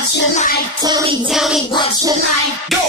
what you like. Tell me, tell me what you like. Go!